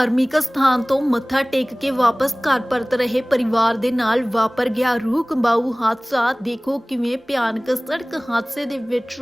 ਧਾਰਮਿਕ ਸਥਾਨ ਤੋਂ ਮੱਥਾ ਟੇਕ ਕੇ ਵਾਪਸ ਘਰ ਪਰਤ ਰਹੇ ਪਰਿਵਾਰ ਦੇ ਨਾਲ ਵਾਪਰ ਗਿਆ ਰੂਹ ਕੰਬਾਊ ਹਾਦਸਾ। ਦੇਖੋ ਕਿਵੇਂ ਭਿਆਨਕ ਸੜਕ ਹਾਦਸੇ ਦੇ ਵਿੱਚ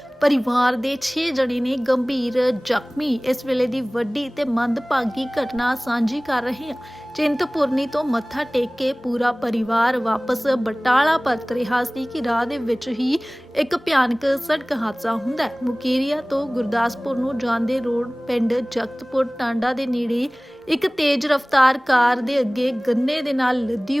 ਪਰਿਵਾਰ ਦੇ 6 ਜਣੇ ਨੇ ਗੰਭੀਰ ਜ਼ਖਮੀ। ਇਸ ਵੇਲੇ ਦੀ ਵੱਡੀ ਤੇ ਮੰਦਭਾਗੀ ਘਟਨਾ ਸਾਂਝੀ ਕਰ ਰਹੇ ਹਾਂ। ਚਿੰਤਪੁਰਨੀ ਤੋਂ ਮੱਥਾ ਟੇਕ ਕੇ ਪੂਰਾ ਪਰਿਵਾਰ ਵਾਪਸ ਬਟਾਲਾ ਪਰਤ ਰਿਹਾ ਸੀ ਕਿ ਰਾਹ ਦੇ ਵਿੱਚ ਹੀ ਇੱਕ ਭਿਆਨਕ ਸੜਕ ਹਾਦਸਾ ਹੁੰਦਾ ਹੈ। ਮੁਕੇਰੀਆ ਤੋਂ ਗੁਰਦਾਸਪੁਰ ਨੂੰ ਜਾਂਦੇ ਰੋਡ ਪਿੰਡ ਜਗਤਪੁਰ ਟਾਂਡਾ ਦੇ ਨੇੜੇ ਇੱਕ ਤੇਜ਼ ਰਫ਼ਤਾਰ ਕਾਰ ਦੇ ਅੱਗੇ ਗੰਨੇ ਦੇ ਨਾਲ ਲੱਦੀ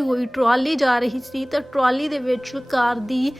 ਹੋਈ ਟਰਾਲੀ ਜਾ ਰਹੀ ਸੀ ਤਾਂ ਟਰਾਲੀ ਦੇ ਵਿੱਚ ਕਾਰ ਦੀ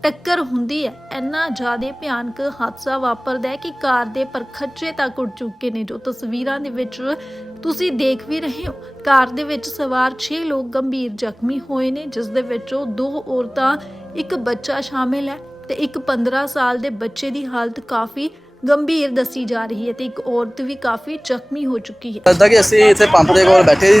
ਟੱਕਰ ਹੁੰਦੀ ਹੈ। ਇੰਨਾ ਜ਼ਿਆਦਾ ਭਿਆਨਕ ਹਾਦਸਾ ਵਾਪਰਦਾ ਹੈ ਕਿ ਕਾਰ ਦੇ ਪਰਖੱਚੇ ਤੱਕ ਉੱਡ ਚੁੱਕੇ ਨੇ। ਜੋ ਤਸਵੀਰਾਂ ਦੇ ਵਿੱਚ ਤੁਸੀਂ ਦੇਖ ਵੀ ਰਹੇ ਹੋ, ਕਾਰ ਦੇ ਵਿੱਚ ਸਵਾਰ 6 ਲੋਕ ਗੰਭੀਰ ਜ਼ਖਮੀ ਹੋਏ ਨੇ, ਜਿਸ ਦੇ ਵਿੱਚੋਂ ਦੋ ਔਰਤਾਂ, ਇੱਕ ਬੱਚਾ ਸ਼ਾਮਿਲ ਹੈ ਤੇ ਇੱਕ 15 ਸਾਲ ਦੇ ਬੱਚੇ ਦੀ ਹਾਲਤ ਕਾਫੀ ਗੰਭੀਰ ਦੱਸੀ ਜਾ ਰਹੀ ਹੈ ਤੇ ਇੱਕ ਔਰਤ ਵੀ ਕਾਫੀ ਜ਼ਖਮੀ ਹੋ ਚੁੱਕੀ ਹੈ। ਦੱਸਦਾ ਕਿ ਅਸੀਂ ਇੱਥੇ ਪੰਪ ਦੇ ਕੋਲ ਬੈਠੇ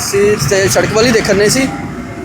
ਸੀ ਤੇ ਸੜਕ ਵਾਲੀ ਦੇਖਣ ਨੇ ਸੀ।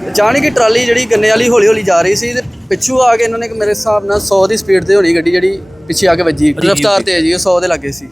ਅਚਾਨਕ ਹੀ ਟਰਾਲੀ ਜਿਹੜੀ ਗੰਨੇ ਵਾਲੀ ਹੌਲੀ ਹੌਲੀ ਜਾ ਰਹੀ ਸੀ ਤੇ ਪਿੱਛੋਂ ਆ ਕੇ ਇਹਨਾਂ ਨੇ ਮੇਰੇ ਹਿਸਾਬ ਨਾਲ 100 ਦੀ ਸਪੀਡ ਤੇ ਹੋਣੀ ਗੱਡੀ ਜਿਹੜੀ ਪਿੱਛੇ ਆ ਕੇ ਵੱਜੀ ਰਫਤਾਰ ਤੇਜ਼ ਹੀ ਉਹ 100 ਦੇ ਲੱਗੇ ਸੀ।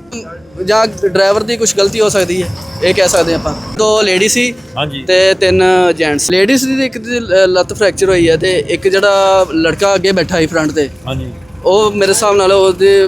ਜਾਂ ਡਰਾਈਵਰ ਦੀ ਕੁਝ ਗਲਤੀ ਹੋ ਸਕਦੀ ਹੈ ਇਹ ਕਹਿ ਸਕਦੇ ਆਪਾਂ। ਦੋ ਲੇਡੀ ਸੀ ਹਾਂਜੀ। ਤੇ ਤਿੰਨ ਜੈਂਟਸ ਲੇਡੀਜ਼ ਦੀ ਇੱਕ ਦੀ ਲੱਤ ਫ੍ਰੈਕਚਰ ਹੋਈ ਹੈ ਤੇ ਇੱਕ ਜਿਹੜਾ ਲੜਕਾ ਅੱਗੇ ਬੈਠਾ ਸੀ ਫਰੰਟ ਤੇ। ਹਾਂਜੀ। ਉਹ ਮੇਰੇ ਹਿਸਾਬ ਨਾਲ ਉਹਦੇ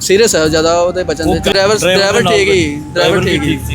ਸੀਰੀਅਸ ਹੈ ਜ਼ਿਆਦਾ ਉਹਦੇ ਬਚਨ ਦੇ ਡਰਾਈਵਰ ਡਰਾਈਵਰ ਠੀਕ ਹੀ ਡਰਾਈਵਰ ਠੀਕ ਹੀ।